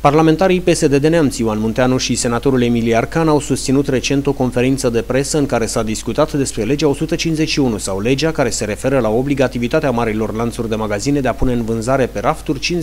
Parlamentarii PSD de Neamț, Ioan Munteanu și senatorul Emilie Arcan au susținut recent o conferință de presă în care s-a discutat despre legea 151 sau legea care se referă la obligativitatea marilor lanțuri de magazine de a pune în vânzare pe rafturi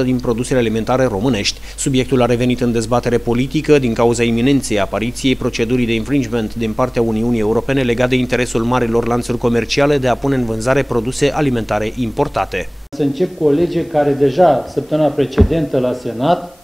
51% din produsele alimentare românești. Subiectul a revenit în dezbatere politică din cauza iminenței apariției procedurii de infringement din partea Uniunii Europene legat de interesul marilor lanțuri comerciale de a pune în vânzare produse alimentare importate. Să încep cu o lege care deja săptămâna precedentă la Senat,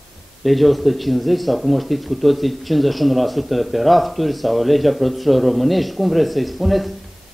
legea 150 sau cum o știți cu toții 51% pe rafturi sau legea produselor românești, cum vreți să-i spuneți,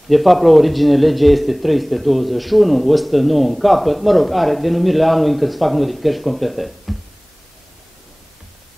de fapt, la origine legea este 321, 109 în capăt, mă rog, are denumirile anului încă se fac modificări și completări.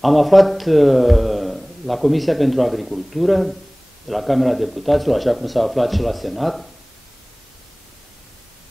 Am aflat uh, la Comisia pentru Agricultură, de la Camera Deputaților, așa cum s-a aflat și la Senat,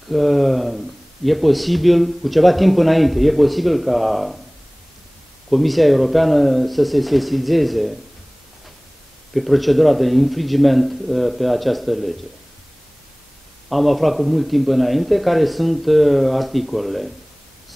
că e posibil, cu ceva timp înainte, e posibil ca Comisia Europeană să se sesizeze pe procedura de infringement uh, pe această lege. Am aflat cu mult timp înainte care sunt uh, articolele.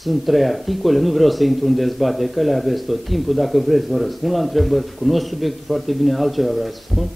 Sunt trei articole, nu vreau să intru în dezbatere, că le aveți tot timpul, dacă vreți vă răspund la întrebări, cunosc subiectul foarte bine, altceva vreau să spun.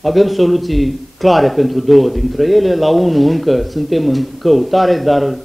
Avem soluții clare pentru două dintre ele, la unul încă suntem în căutare, dar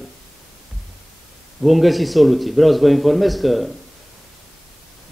vom găsi soluții. Vreau să vă informez că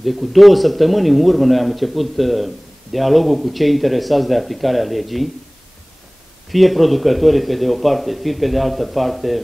de cu două săptămâni în urmă noi am început uh, dialogul cu cei interesați de aplicarea legii, fie producătorii pe de o parte, fie pe de altă parte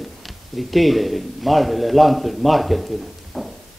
retailerii, marile lanțuri, marketuri,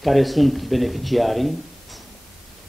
care sunt beneficiarii.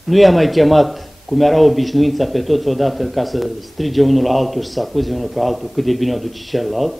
Nu i-am mai chemat, cum era obișnuința, pe toți odată ca să strige unul la altul și să acuze unul pe altul cât de bine o duce celălalt,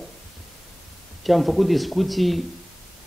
ci am făcut discuții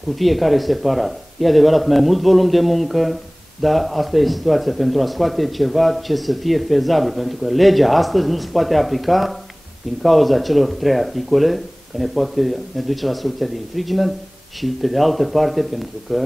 cu fiecare separat. E adevărat mai mult volum de muncă, dar asta e situația pentru a scoate ceva ce să fie fezabil, pentru că legea astăzi nu se poate aplica din cauza celor trei articole, că ne, poate, ne duce la soluția de infringement și pe de altă parte pentru că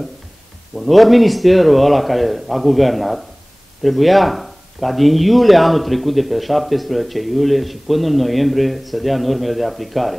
unor ministerul ăla care a guvernat trebuia ca din iulie anul trecut, de pe 17 iulie și până în noiembrie, să dea normele de aplicare.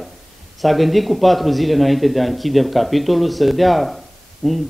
S-a gândit cu patru zile înainte de a închide capitolul să dea un,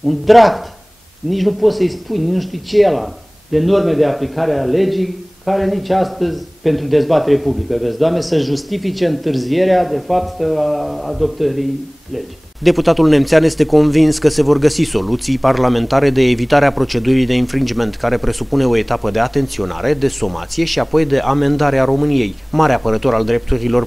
un draft, nici nu poți să-i spui, nici nu știi ce e ăla, de norme de aplicare a legii, care nici astăzi, pentru dezbatere publică, vezi, Doamne, să justifice întârzierea, de fapt, a adoptării legii. Deputatul nemțean este convins că se vor găsi soluții parlamentare de evitare a procedurii de infringement, care presupune o etapă de atenționare, de somație și apoi de amendare a României. Mare apărător al drepturilor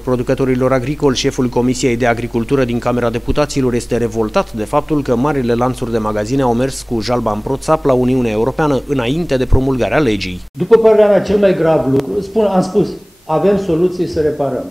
producătorilor agricoli, șeful Comisiei de Agricultură din Camera Deputaților este revoltat de faptul că marile lanțuri de magazine au mers cu jalba în proțap la Uniunea Europeană înainte de promulgarea legii. După părerea mea, cel mai grav lucru, spun, am spus, avem soluții să reparăm.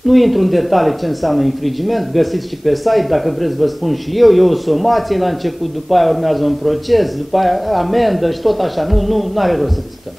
Nu intru în detalii ce înseamnă infringiment, găsiți și pe site, dacă vreți vă spun și eu, e o somație la început, după aia urmează un proces, după aia amendă și tot așa. Nu, nu, nu are rost să discutăm.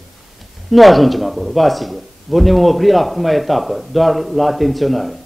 Nu ajungem acolo, vă asigur. Vor ne opri la prima etapă, doar la atenționare.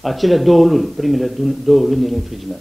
Acele două luni, primele două luni în infringiment.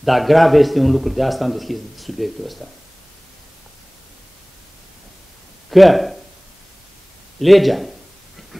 Dar grav este un lucru, de asta am deschis subiectul ăsta. Că legea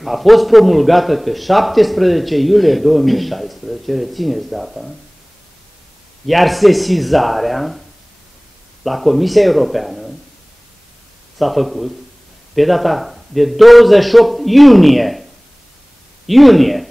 a fost promulgată pe 17 iulie 2016, rețineți data, iar sesizarea la Comisia Europeană s-a făcut pe data de 28 iunie. Iunie!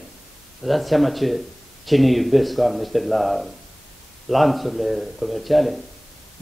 Vă dați seama ce, ce ne iubesc oamenii ăștia de la lanțurile comerciale?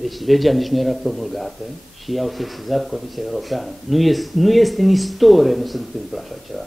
Deci legea nici nu era promulgată și au sesizat Comisia Europeană. Nu este, nu este în istorie, nu se întâmplă așa ceva.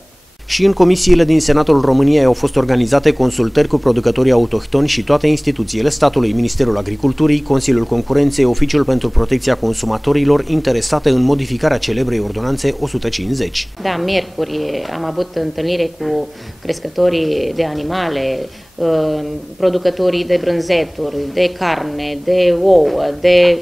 Și în comisiile din Senatul României au fost organizate consultări cu producătorii autohtoni și toate instituțiile statului, Ministerul Agriculturii, Consiliul Concurenței, Oficiul pentru Protecția Consumatorilor, interesate în modificarea celebrei ordonanțe 150. Da, miercuri am avut întâlnire cu crescătorii de animale, uh, producătorii de brânzeturi, de carne, de ouă, de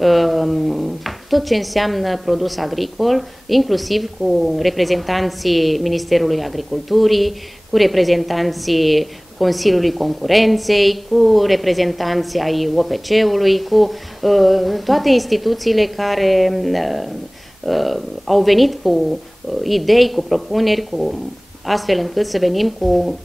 Ehm, tot ce înseamnă produs agricol, inclusiv cu reprezentanții Ministerului Agriculturii, cu reprezentanții Consiliului Concurenței, cu reprezentanții ai OPC-ului, cu uh, toate instituțiile care uh, uh, au venit cu uh, idei, cu propuneri, cu astfel încât să venim cu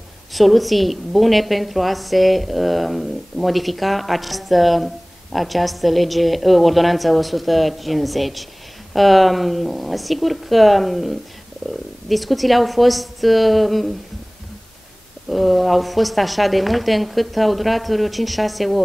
soluții bune pentru a se uh, modifica această această lege, ă, ordonanță 150. Sigur că discuțiile au fost au fost așa de multe încât au durat vreo 5-6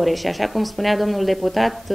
ore și așa cum spunea domnul deputat,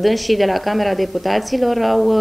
dânsii de la Camera Deputaților au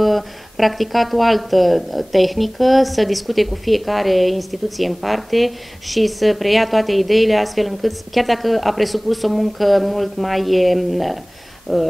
practicat o altă tehnică, să discute cu fiecare instituție în parte și să preia toate ideile astfel încât, chiar dacă a presupus o muncă mult mai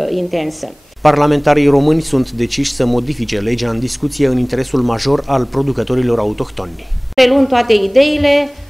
intensă. Parlamentarii români sunt deciși să modifice legea în discuție în interesul major al producătorilor autohtoni. Preluând toate ideile uh,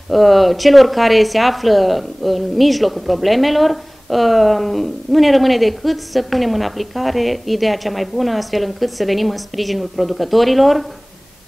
celor care se află în mijlocul problemelor, uh, nu ne rămâne decât să punem în aplicare ideea cea mai bună, astfel încât să venim în sprijinul producătorilor,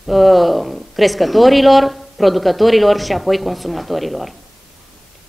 uh, crescătorilor, producătorilor și apoi consumatorilor.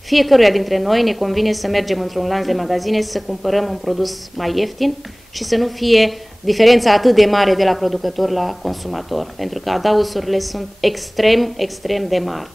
Fiecăruia dintre noi ne convine să mergem într-un lanț de magazine să cumpărăm un produs mai ieftin și să nu fie diferența atât de mare de la producător la consumator, pentru că adausurile sunt extrem, extrem de mari.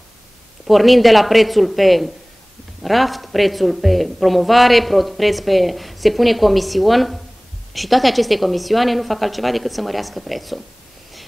Pornind de la prețul pe raft, prețul pe promovare, preț pe, se pune comision și toate aceste comisioane nu fac altceva decât să mărească prețul.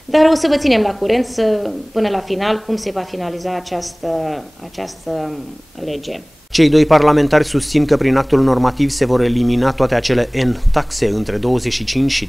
Dar o să vă ținem la curent să, până la final cum se va finaliza această, această lege. Cei doi parlamentari susțin că prin actul normativ se vor elimina toate acele N taxe între 25 și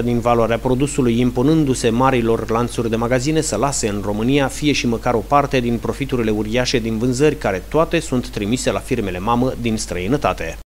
32% din valoarea produsului, impunându-se marilor lanțuri de magazine să lase în România fie și măcar o parte din profiturile uriașe din vânzări, care toate sunt trimise la firmele mamă din străinătate.